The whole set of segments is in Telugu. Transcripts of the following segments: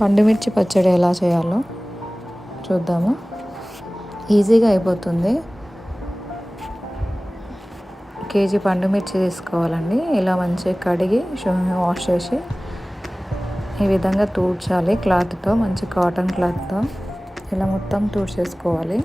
పండుమిర్చి పచ్చడి ఎలా చేయాలో చూద్దాము. ఈజీగా అయిపోతుంది. కేజీ పండుమిర్చి తీసుకోవాలండి. ఇలా మంచిగా కడిగి వాష్ చేసి ఈ విధంగా తూడ్చాలి క్లాత్తో మంచి కాటన్ క్లాత్తో. ఇలా మొత్తం తూడ్చేసుకోవాలి.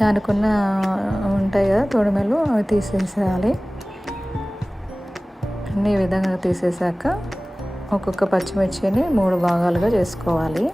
దానికి ఉన్న ఉంటాయి కదా తొడిమెలు అవి తీసేసేయాలి. అన్ని ఈ విధంగా తీసేసాక ఒక్కొక్క పచ్చిమిర్చిని మూడు భాగాలుగా చేసుకోవాలి.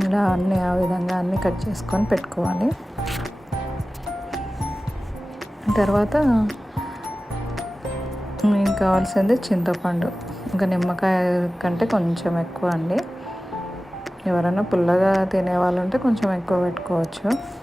ఇలా అన్ని ఆ విధంగా అన్ని కట్ చేసుకొని పెట్టుకోవాలి. తర్వాత మీకు కావాల్సింది చింతపండు. ఇంకా నిమ్మకాయ కంటే కొంచెం ఎక్కువ అండి. ఎవరైనా పుల్లగా తినే వాళ్ళు ఉంటే కొంచెం ఎక్కువ పెట్టుకోవచ్చు.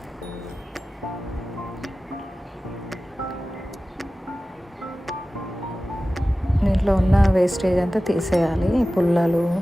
దీంట్లో ఉన్న వేస్టేజ్ అంతా తీసేయాలి. పుల్లలు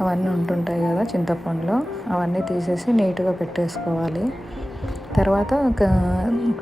అవన్నీ ఉంటుంటాయి కదా చింతపండులో. అవన్నీ తీసేసి నీట్గా పెట్టేసుకోవాలి. తర్వాత ఒక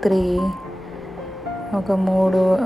త్రీ ఒక మూడు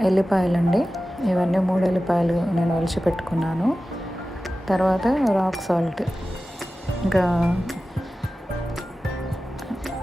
ఎల్లిపాయలు అండి ఇవన్నీ మూడు ఎల్లిపాయలు నేను ఒలిచి పెట్టుకున్నాను. తర్వాత రాక్ సాల్ట్ ఇంకా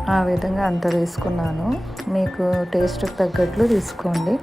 ఆ విధంగా అంత తీసుకున్నాను. మీకు టేస్ట్కి తగ్గట్లు తీసుకోండి.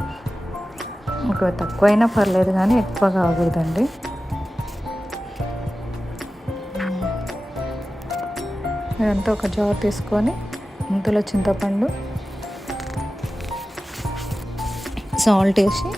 ఒక తక్కువైనా పర్లేదు కానీ ఎక్కువ కాకూడదండి ఇదంతా ఒక జార్ తీసుకొని ఇంతలో చింతపండు సాల్ట్ వేసి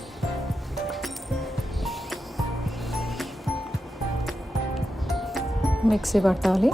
మిక్సీ పట్టాలి.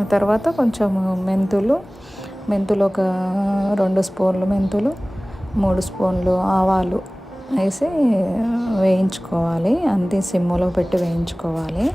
ఆ తర్వాత కొంచెం మెంతులు మెంతులు ఒక రెండు స్పూన్లు మెంతులు మూడు స్పూన్లు ఆవాలు వేసి వేయించుకోవాలి. అంతే సిమ్లో పెట్టి వేయించుకోవాలి.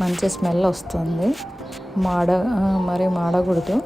మంచి స్మెల్ వస్తుంది. మాడ మరి మాడకూడదు.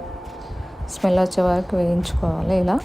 స్మెల్ వచ్చే వరకు వేయించుకోవాలి ఇలా.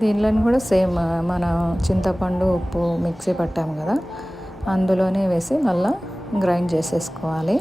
దీనిలోని కూడా సేమ్ మన చింతపండు ఉప్పు మిక్సీ పట్టాము కదా. అందులోనే వేసి మళ్ళీ గ్రైండ్ చేసేసుకోవాలి.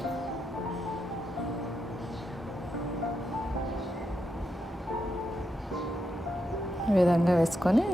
ఈ విధంగా వేసుకొని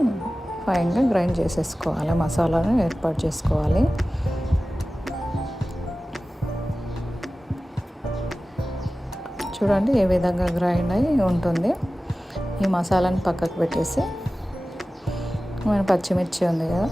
ఫైన్గా గ్రైండ్ చేసేసుకోవాలి. మసాలాను ఏర్పాటు చేసుకోవాలి. చూడండి ఏ విధంగా గ్రైండ్ అయి ఉంటుంది. ఈ మసాలాను పక్కకు పెట్టేసి మన పచ్చిమిర్చి ఉంది కదా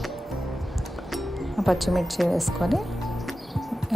ఆ పచ్చిమిర్చి వేసుకొని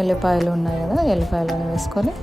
ఎల్లిపాయలు ఉన్నాయి కదా ఎల్లిపాయలు వేసుకొని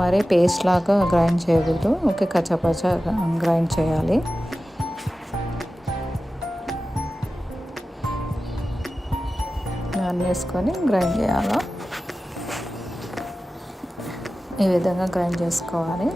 మరి పేస్ట్ లాగా గ్రైండ్ చేయకూడదు. ఓకే కచ్చపచ్చ గ్రైండ్ చేయాలి. అన్నీ వేసుకొని గ్రైండ్ చేయాలా? ఈ విధంగా గ్రైండ్ చేసుకోవాలి.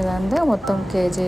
ఇదంతా మొత్తం కేజీ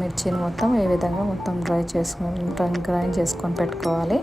మిర్చిని మొత్తం ఈ విధంగా మొత్తం డ్రై చేసుకొని గ్రైండ్ చేసుకొని పెట్టుకోవాలి.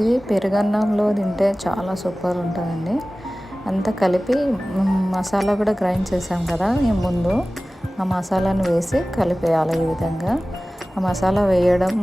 ఇది పెరుగన్నంలో తింటే చాలా సూపర్ ఉంటుందండి. అంతా కలిపి మసాలా కూడా గ్రైండ్ చేసాం కదా ముందు ఆ మసాలాను వేసి కలిపేయాలి ఈ విధంగా. ఆ మసాలా వేయడం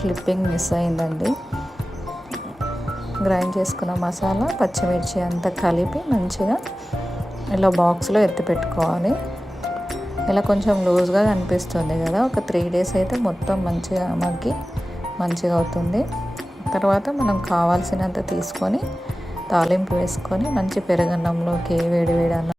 క్లిప్పింగ్ మిస్ అయిందండి. గ్రైండ్ చేసుకున్న మసాలా పచ్చిమిర్చి అంతా కలిపి మంచిగా ఇలా బాక్స్లో ఎత్తి పెట్టుకోవాలి. ఇలా కొంచెం లూజ్గా కనిపిస్తుంది కదా ఒక త్రీ డేస్ అయితే మొత్తం మంచిగా మగ్గి మంచిగా అవుతుంది. తర్వాత మనం కావాల్సినంత తీసుకొని తాలింపు వేసుకొని మంచి పెరగన్నంలోకి వేడి వేడి అన్నం